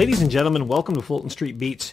Ladies and gentlemen, welcome to Fulton Street Beats.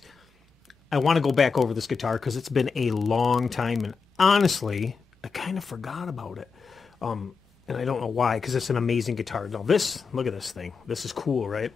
I want to go back over this guitar because it's been a long time, and honestly, I kind of forgot about it. Um, and I don't know why, because it's an amazing guitar. Now this, look at this thing. This is cool, right?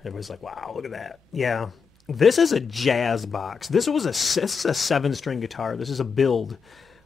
Everybody's like, wow, look at that. Yeah, this is a jazz box. This was a, this is a seven-string guitar. This is a build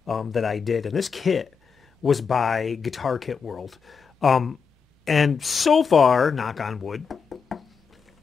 um, that I did, and this kit was by Guitar Kit World. Um, and so far, knock on wood,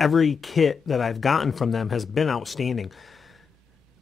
every kit that I've gotten from them has been outstanding.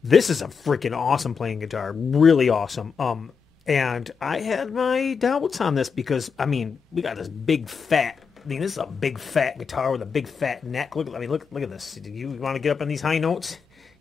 This is a freaking awesome playing guitar, really awesome. Um, and I had my doubts on this because I mean, we got this big fat. I mean, this is a big fat guitar with a big fat neck. Look, I mean, look, look at this. Do you want to get up on these high notes?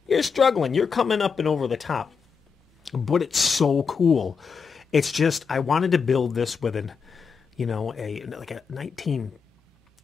You're struggling. You're coming up and over the top, but it's so cool. It's just I wanted to build this with an, you know, a like a 19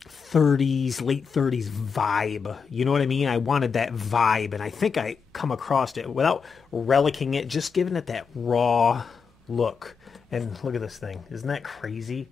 30s, late 30s vibe. You know what I mean? I wanted that vibe, and I think I come across it without relicking it, just giving it that raw look. And look at this thing. Isn't that crazy?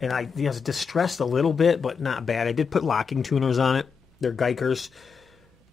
And I you know, was distressed a little bit, but not bad. I did put locking tuners on it. They're Geikers.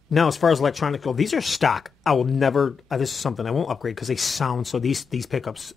Now, as far as electronic go, these are stock. I will never. Uh, this is something I won't upgrade because they sound so. These these pickups,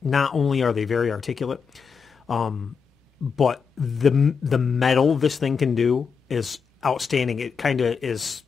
not only are they very articulate, um, but the the metal this thing can do is outstanding. It kind of is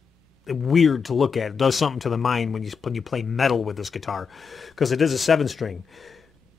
weird to look at. It does something to the mind when you when you play metal with this guitar because it is a seven string.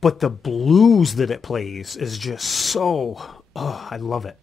But the blues that it plays is just so oh, I love it.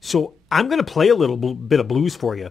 So I'm going to play a little bit of blues for you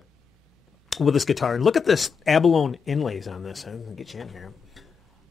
with this guitar. And look at this abalone inlays on this. I'm to get you in here.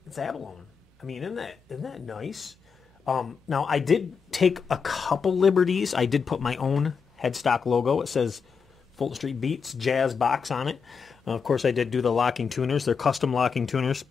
It's abalone. I mean, isn't that isn't that nice? Um, now, I did take a couple liberties. I did put my own headstock logo. It says Fulton Street Beats Jazz Box on it. Uh, of course, I did do the locking tuners. They're custom locking tuners.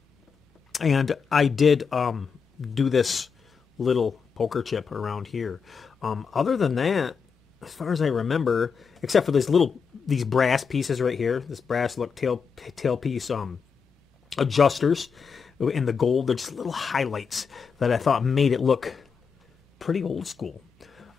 And I did um, do this little poker chip around here. Um, other than that, as far as I remember, except for these little these brass pieces right here, this brass look tail tail piece um, adjusters in the gold. They're just little highlights that I thought made it look pretty old school.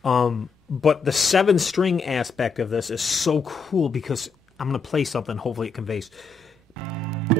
Um, but the seven string aspect of this is so cool because I'm going to play something. Hopefully it conveys. Isn't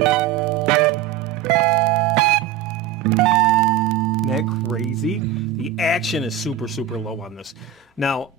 that crazy? The action is super, super low on this. Now,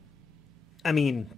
I mean,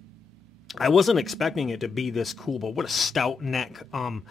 I wasn't expecting it to be this cool, but what a stout neck. Um,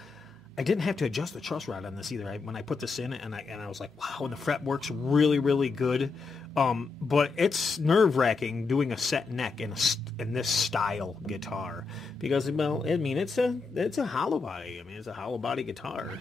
I didn't have to adjust the truss rod on this either. I, when I put this in, and I and I was like, wow, and the fret works really, really good. Um, but it's nerve wracking doing a set neck in a, in this style guitar because well, I mean, it's a it's a hollow body. I mean, it's a hollow body guitar.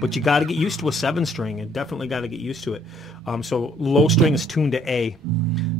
But you got to get used to a seven string, and definitely got to get used to it. Um, so low string is tuned to A.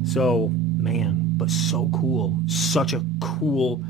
So man, but so cool, such a cool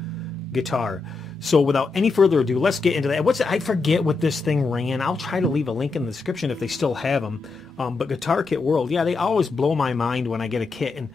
guitar. So without any further ado, let's get into that. What's I forget what this thing ran. I'll try to leave a link in the description if they still have them. Um, but Guitar Kit World, yeah, they always blow my mind when I get a kit. And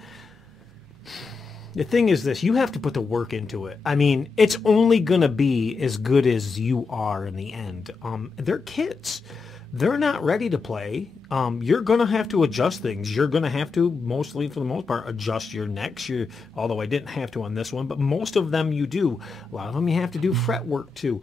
the thing is this, you have to put the work into it. I mean, it's only going to be as good as you are in the end. Um, they're kits they're not ready to play. Um, you're going to have to adjust things. You're going to have to, mostly for the most part, adjust your necks. You, although I didn't have to on this one, but most of them you do. A lot of them you have to do fret work too.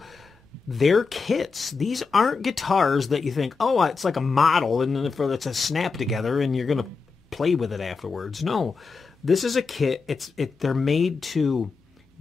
They're kits. These aren't guitars that you think, oh, it's like a model and it's a snap together and you're going to play with it afterwards. No, this is a kit. It's it. They're made to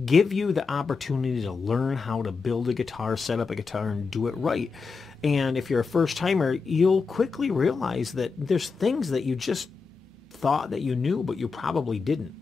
give you the opportunity to learn how to build a guitar, set up a guitar, and do it right. And if you're a first timer, you'll quickly realize that there's things that you just thought that you knew, but you probably didn't.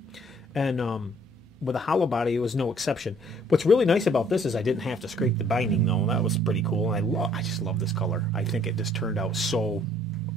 And um, with a hollow body, it was no exception. What's really nice about this is I didn't have to scrape the binding, though. That was pretty cool. I I just love this color. I think it just turned out so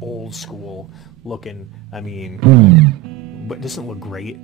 old school looking. I mean, but it doesn't look great.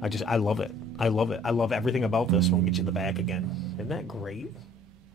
I just, I love it. I love it. I love everything about this. We'll get you in the back again. Isn't that great?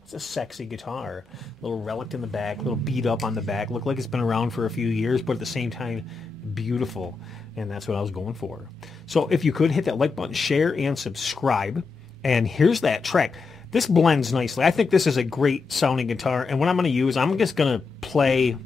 It's a sexy guitar. Little relic in the back, little beat up on the back. Look like it's been around for a few years, but at the same time, beautiful. And that's what I was going for. So if you could hit that like button, share, and subscribe. And here's that track. This blends nicely. I think this is a great sounding guitar. And what I'm going to use, I'm just going to play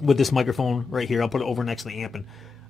with this microphone right here. I'll put it over next to the amp. And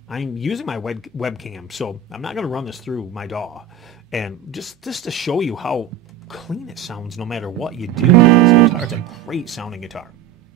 I'm using my web webcam, so I'm not going to run this through my DAW. And just, just to show you how clean it sounds no matter what you do. This guitar, it's a great sounding guitar.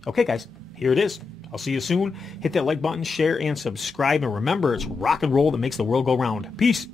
Okay, guys, here it is. I'll see you soon. Hit that like button, share, and subscribe. And remember, it's rock and roll that makes the world go round. Peace.